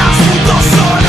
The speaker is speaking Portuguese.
Nas dos olhos